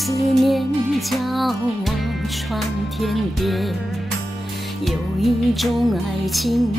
思念叫望穿天边。有一种爱情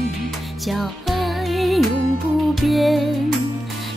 叫爱永不变，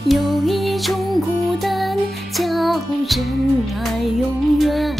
有一种孤单叫真爱永远，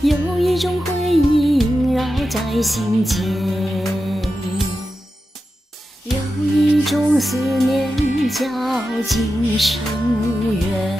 有一种回忆萦绕在心间，有一种思念叫今生无缘，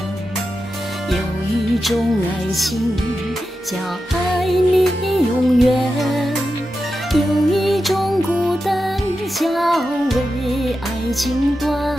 种爱情叫爱你永远。有一种孤单叫为爱情断，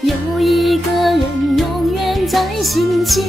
有一个人永远在心间。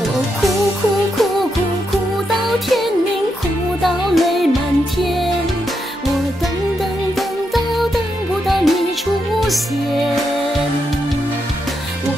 我哭哭哭哭哭到天明，哭到泪满天。我等等等到等不到你出现。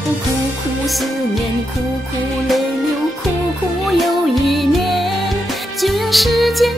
我苦苦思念，苦苦泪流，苦苦又一年。就让时间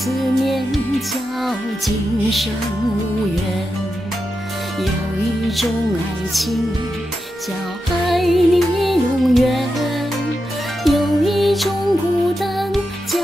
思念叫今生无缘，有一种爱情叫爱你永远，有一种孤单叫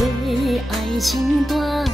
为爱情断，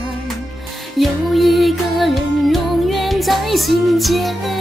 有一个人永远在心间。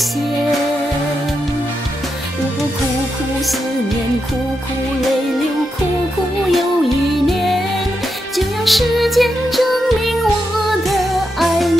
出现，我苦苦思念，苦苦泪流，苦苦又一年，就让时间证明我的爱恋。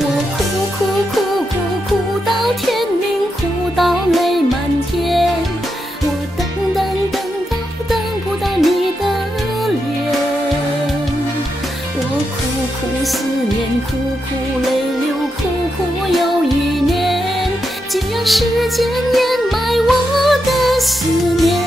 我哭哭哭哭哭到天明，哭到泪满天。我等等等到等不到你的脸，我苦苦思念，苦苦泪流，苦又一年就让时间掩埋我的思念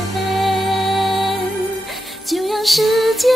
就让时间